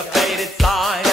a faded sign.